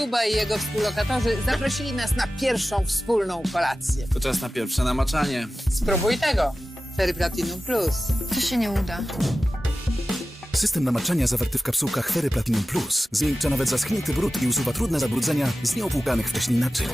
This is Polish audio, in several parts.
Kuba i jego współlokatorzy zaprosili nas na pierwszą wspólną kolację. To czas na pierwsze namaczanie. Spróbuj tego. Ferry Platinum Plus. To się nie uda. System namaczania zawarty w kapsułkach Fery Platinum Plus zmiękcza nawet zaschnięty brud i usuwa trudne zabrudzenia z nieopłukanych wcześniej naczyń.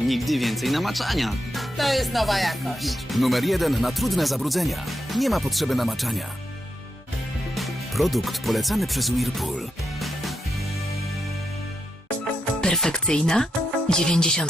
Nigdy więcej namaczania. To jest nowa jakość. Numer jeden na trudne zabrudzenia. Nie ma potrzeby namaczania. Produkt polecany przez Whirlpool. Perfekcyjna 90%,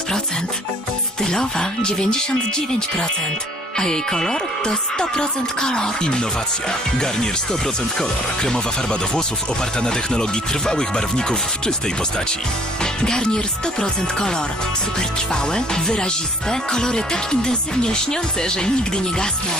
stylowa 99%, a jej kolor to 100% kolor. Innowacja. Garnier 100% Color. Kremowa farba do włosów oparta na technologii trwałych barwników w czystej postaci. Garnier 100% kolor. Super trwałe, wyraziste, kolory tak intensywnie lśniące, że nigdy nie gasną.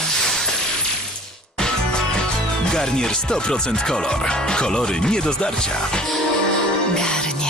Garnier 100% Color. Kolory nie do zdarcia. Garnier.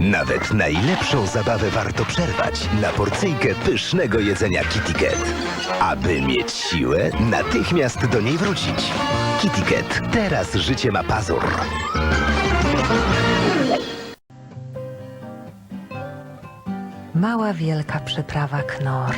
Nawet najlepszą zabawę warto przerwać na porcyjkę pysznego jedzenia KittyCat. Aby mieć siłę, natychmiast do niej wrócić. KittyCat, teraz życie ma pazur. Mała wielka przyprawa knor.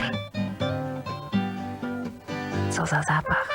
Co za zapach.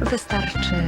Wystarczy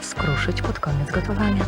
skruszyć pod koniec gotowania.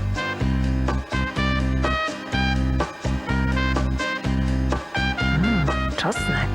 Mmm, czosnek.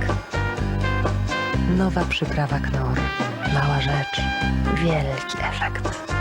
Nowa przyprawa knor. Mała rzecz, wielki efekt.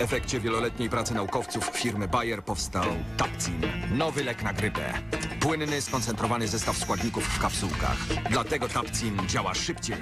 W efekcie wieloletniej pracy naukowców firmy Bayer powstał Tapcin, nowy lek na grypę. Płynny, skoncentrowany zestaw składników w kapsułkach. Dlatego Tapcin działa szybciej.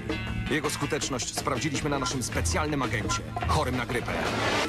Jego skuteczność sprawdziliśmy na naszym specjalnym agencie, chorym na grypę.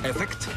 Efekt?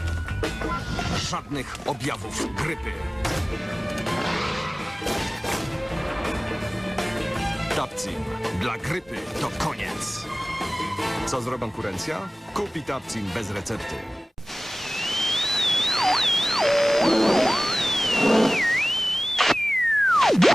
Żadnych objawów grypy. Tapcin. Dla grypy to koniec. Co zrobi konkurencja? Kupi Tapcin bez recepty.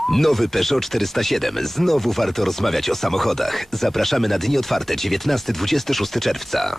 Nowy Peugeot 407. Znowu warto rozmawiać o samochodach. Zapraszamy na dni otwarte 19-26 czerwca.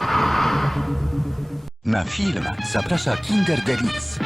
Na film zaprasza Kinder Delice.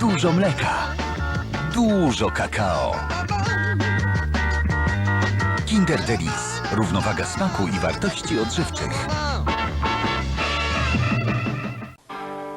Dużo mleka, dużo kakao. Kinder Delice. Równowaga smaku i wartości odżywczych.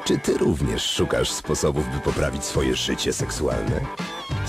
Czy ty również szukasz sposobów, by poprawić swoje życie seksualne?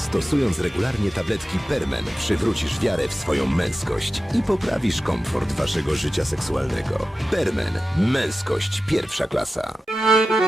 Stosując regularnie tabletki Permen, przywrócisz wiarę w swoją męskość i poprawisz komfort waszego życia seksualnego. Permen. Męskość pierwsza klasa.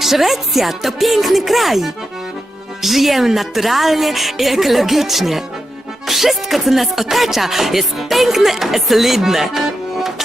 Szwecja to piękny kraj. Żyjemy naturalnie i ekologicznie. Wszystko, co nas otacza, jest piękne i solidne.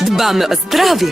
Dbamy o zdrowie.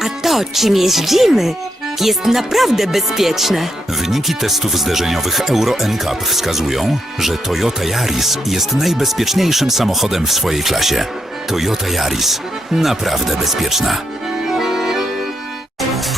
A to, czym jeździmy, jest naprawdę bezpieczne. Wyniki testów zderzeniowych Euro NCAP wskazują, że Toyota Yaris jest najbezpieczniejszym samochodem w swojej klasie. Toyota Yaris. Naprawdę bezpieczna.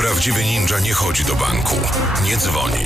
Prawdziwy ninja nie chodzi do banku, nie dzwoni,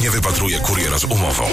nie wypatruje kuriera z umową.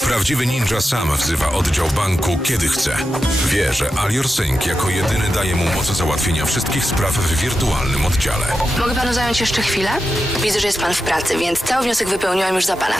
Prawdziwy ninja sam wzywa oddział banku, kiedy chce. Wie, że Alior Sync jako jedyny daje mu moc załatwienia wszystkich spraw w wirtualnym oddziale. Mogę panu zająć jeszcze chwilę? Widzę, że jest pan w pracy, więc cały wniosek wypełniłam już za pana.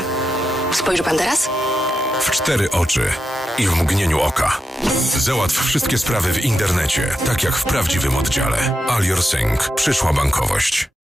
Spojrzy pan teraz? W cztery oczy i w mgnieniu oka. Załatw wszystkie sprawy w internecie, tak jak w prawdziwym oddziale. Alior Sync. Przyszła bankowość.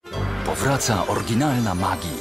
Powraca oryginalna magii.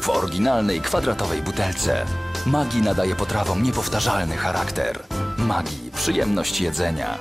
W oryginalnej kwadratowej butelce. Magii nadaje potrawom niepowtarzalny charakter. Magii przyjemność jedzenia.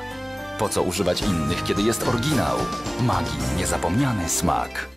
Po co używać innych, kiedy jest oryginał? Magii niezapomniany smak.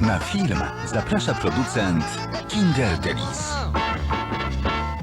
Na film zaprasza producent Kinder Delice.